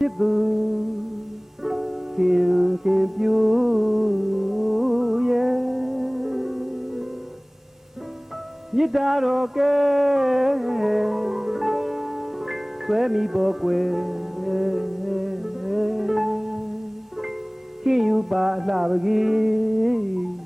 ဖြစ်သူခင်ခင်ပြူရဲ့မြစ်တာတော်ကဲဆွဲမိပေါ်ကွယ်ခင်ယူပါအလှပကြီး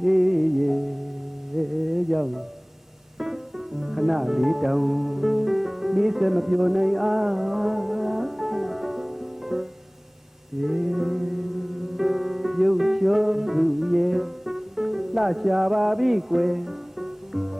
ရဲ့ကြောင့်ခဏလေးတောင်ဒီစမပြောနိုင်အား ရုပ်ချောသူရဲ့လှရှာပါပြီကွယ်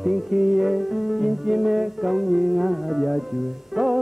ခင်ခင်ရဲ့ကျင်ကျင်မဲ့ကောင်းရင်ငါပြကျွယ်ဟော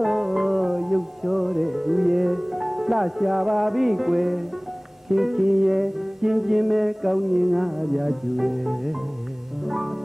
ရုပ်ချောတဲ့သူရဲ့လှရှာပါပြီကွယ်ခင်ခင်ရဲ့ကျင်ကျင်မဲ့ကောင်းရင်ငါပြကျွယ်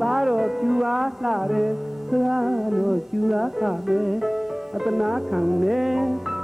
သားတော်ကျူအားလှတဲ့သာတော်ကျူအားလှပဲအတနာခံနဲ့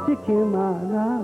ချစ်ခင်မလား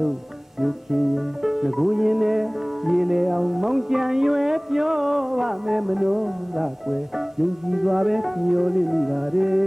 လို့ ယူခင်ရဲ့ငကူရင်နဲ့ရေလေအောင်မောင်ကြံရွယ်ပြောပါမယ်မလို့လားကွယ်ယုံကြည်စွာပဲမျောလိမိတာတဲ့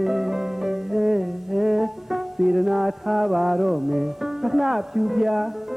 စေရနာထားပါတော့မယ်ခဏဖြူပြ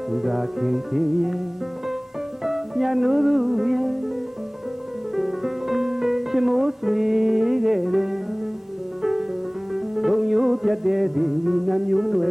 သူသာခင်ခင်ရဲ့ညနုသူရဲ့ချစ်မိုးဆွေခဲ့တယ်ဘုံယိုးပြတ်တဲ့ဒီနှမျိုးတွေ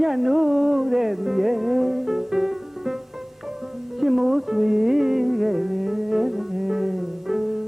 ညနိုးတဲ့သူရဲ့ချစ်မိုးဆွေရဲ့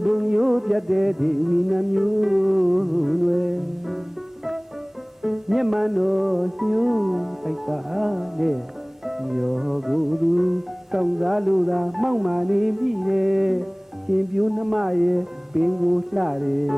ဘုံမျိုးပြတ်တဲ့ဒီဝိနမျိုးတွေမြတ်မန်တော်ညှို့တိုက်ပါနဲ့ရောကိုယ်သူတောင်းစားလို့သာမောက်မာနေပြီတဲ့ရှင်ပြိုးနှမရဲ့ပင်ကိုလှတယ်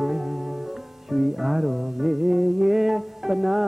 ရွှေအားတော်ငယ်ငယ်ပနာ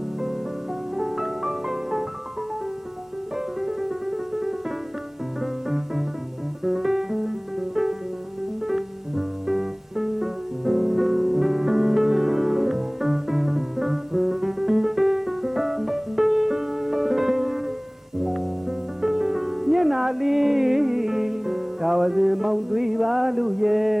စဉ်မောင်သွေးပါလူရဲ့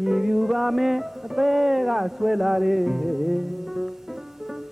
ရည်ပြူပါမယ်အသေးကဆွဲလာတယ်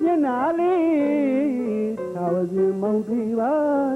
မျက်နာလေးကာဝစဉ်မောင်သွေးပါ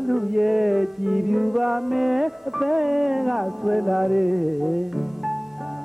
လူရဲ့ကြည်ပြူပါမယ်အသေးကဆွဲလာတယ်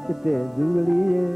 ချစ်တဲ့သူကလေးရဲ့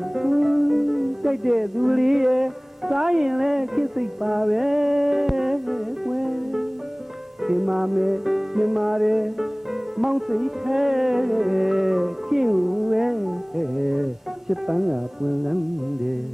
ကြိုက်တဲ့သူကလေးရဲ့စားရင်လည်းခစ်စိတ်ပါပဲကွယ်ဒီမာမေဒီမာရဲ မောင်စိတ်ထဲကျင်းဝဲချစ်ပန်းကပွင့်လန်းတယ်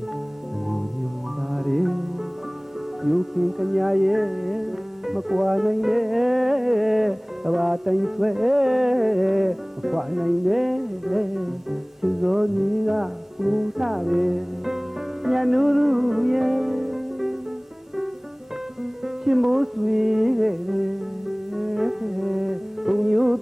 လူညူပါရဲယူခင်ကညာရဲ့မကွာနိုင်နဲ့တဘာတိုင်ဆွဲမကွာနိုင်နဲ့ချစ်စောကြီးကပူတာပဲညနူရူရဲ့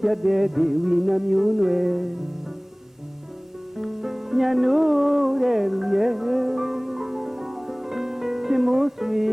ပြတ်တဲ့ဒီဝီနှမျိုးနွယ်ညနိုးတဲ့လူရဲ့ရှင်မိုးဆွေ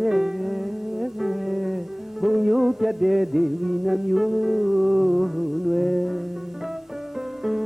တဲ့ဘုံမျိုးပြတ်တဲ့ဒီဝီနှမျိုးနွယ်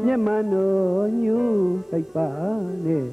မျက်မှန်တော်ညူစိုက်ပါနဲ့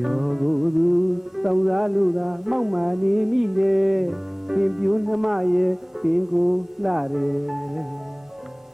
ယောကိုယ်သူစောင်းစားလို့သာမောက်မာနေမိတယ် ရှင်ပြိုးနှမရဲ့ပင်ကိုလှတယ်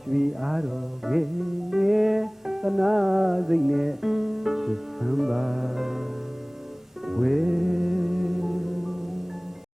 ရွှေအားတော်ရဲ့သနာစိတ်နဲ့ချစ်ဆမ်းပါဝဲ